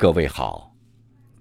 各位好，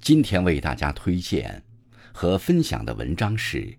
今天为大家推荐和分享的文章是《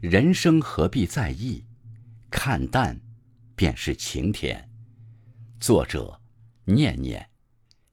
人生何必在意，看淡便是晴天》，作者念念，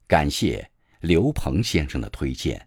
感谢刘鹏先生的推荐。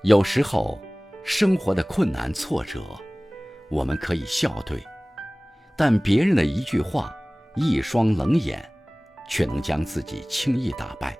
有时候。生活的困难挫折，我们可以笑对；但别人的一句话、一双冷眼，却能将自己轻易打败。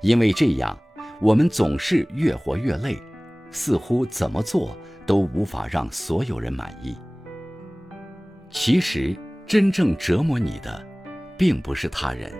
因为这样，我们总是越活越累，似乎怎么做都无法让所有人满意。其实，真正折磨你的，并不是他人，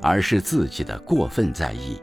而是自己的过分在意。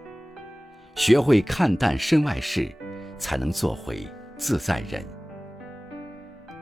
学会看淡身外事。才能做回自在人。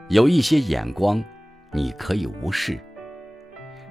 有一些眼光，你可以无视。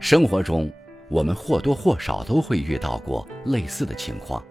生活中，我们或多或少都会遇到过类似的情况：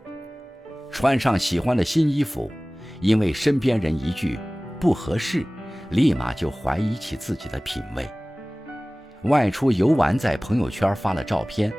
穿上喜欢的新衣服，因为身边人一句“不合适”，立马就怀疑起自己的品味；外出游玩，在朋友圈发了照片，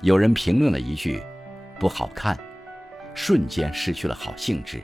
有人评论了一句“不好看”，瞬间失去了好兴致。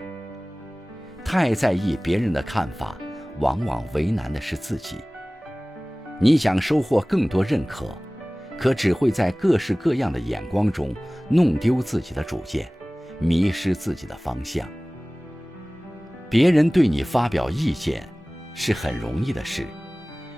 太在意别人的看法，往往为难的是自己。你想收获更多认可，可只会在各式各样的眼光中弄丢自己的主见，迷失自己的方向。别人对你发表意见，是很容易的事，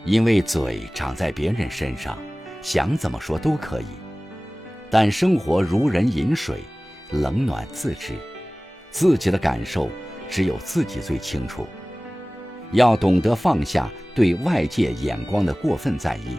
因为嘴长在别人身上，想怎么说都可以。但生活如人饮水，冷暖自知，自己的感受。只有自己最清楚。要懂得放下对外界眼光的过分在意，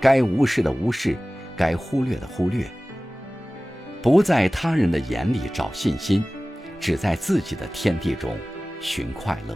该无视的无视，该忽略的忽略。不在他人的眼里找信心，只在自己的天地中寻快乐。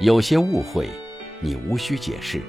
有些误会，你无需解释。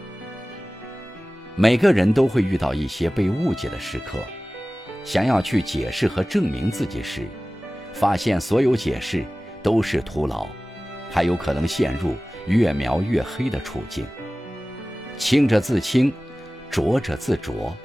每个人都会遇到一些被误解的时刻，想要去解释和证明自己时。发现所有解释都是徒劳，还有可能陷入越描越黑的处境。清者自清，浊者自浊，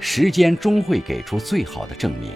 时间终会给出最好的证明。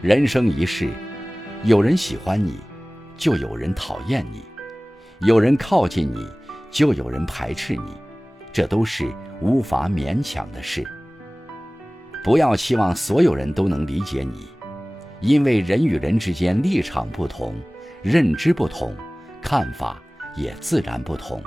人生一世，有人喜欢你，就有人讨厌你；有人靠近你，就有人排斥你，这都是无法勉强的事。不要期望所有人都能理解你。因为人与人之间立场不同，认知不同，看法也自然不同。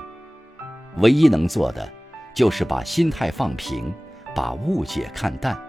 唯一能做的，就是把心态放平，把误解看淡。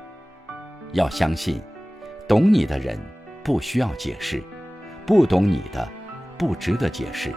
要相信，懂你的人不需要解释，不懂你的不值得解释。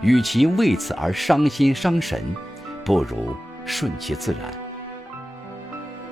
与其为此而伤心伤神，不如顺其自然。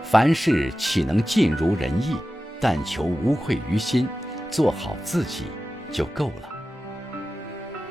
凡事岂能尽如人意？但求无愧于心，做好自己就够了。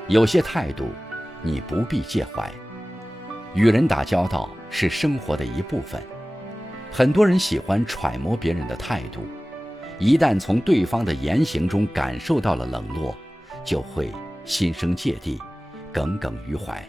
有些态度，你不必介怀。与人打交道是生活的一部分。很多人喜欢揣摩别人的态度，一旦从对方的言行中感受到了冷落，就会心生芥蒂，耿耿于怀。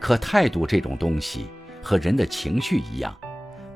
可态度这种东西，和人的情绪一样，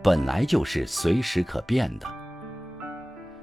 本来就是随时可变的。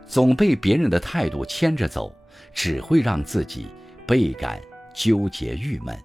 总被别人的态度牵着走，只会让自己倍感纠结郁闷。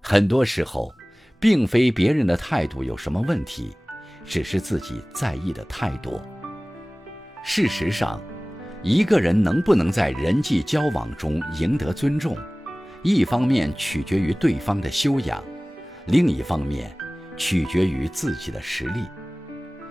很多时候，并非别人的态度有什么问题，只是自己在意的太多。事实上，一个人能不能在人际交往中赢得尊重，一方面取决于对方的修养，另一方面取决于自己的实力。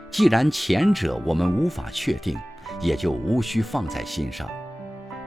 既然前者我们无法确定，也就无需放在心上，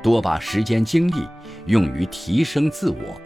多把时间精力用于提升自我，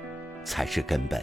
才是根本。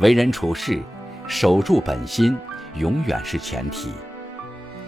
为人处事，守住本心永远是前提。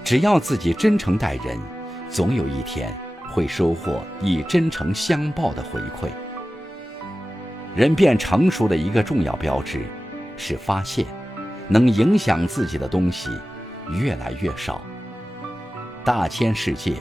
只要自己真诚待人，总有一天会收获以真诚相报的回馈。人变成熟的一个重要标志，是发现能影响自己的东西越来越少。大千世界，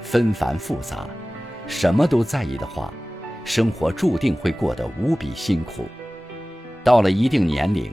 纷繁复杂，什么都在意的话，生活注定会过得无比辛苦。到了一定年龄，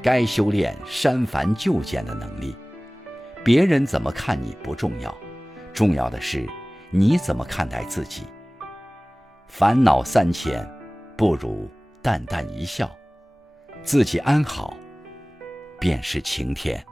该修炼删繁就简的能力。别人怎么看你不重要，重要的是你怎么看待自己。烦恼三千，不如淡淡一笑，自己安好，便是晴天。